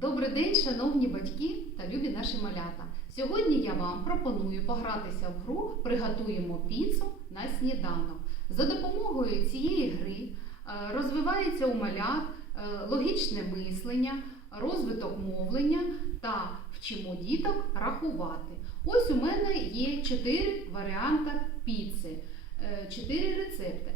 Добрий день, шановні батьки та любі наші малята. Сьогодні я вам пропоную погратися в гру Приготуємо піцу на сніданок. За допомогою цієї гри е, розвивається у малят е, логічне мислення, розвиток мовлення та вчимо діток рахувати. Ось у мене є чотири варіанти піци, е, чотири рецепти.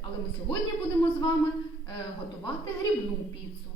Але ми сьогодні будемо з вами е, готувати грибну піцу.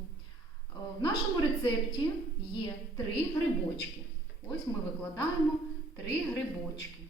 Е, В нашому рецепті є три грибочки. Ось ми викладаємо три грибочки.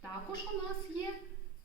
Також у нас є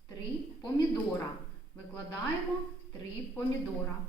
три помідора. Викладаємо три помідора.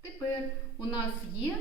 Тепер у нас є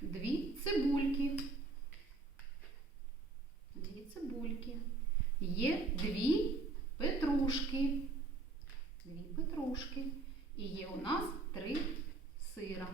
дві цибульки. Дві цибульки. Є дві петрушки. Петрушки. І є у нас три сира.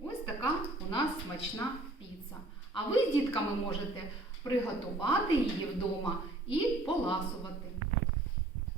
Ось така у нас смачна піца. А ви з дітками можете приготувати її вдома і поласувати.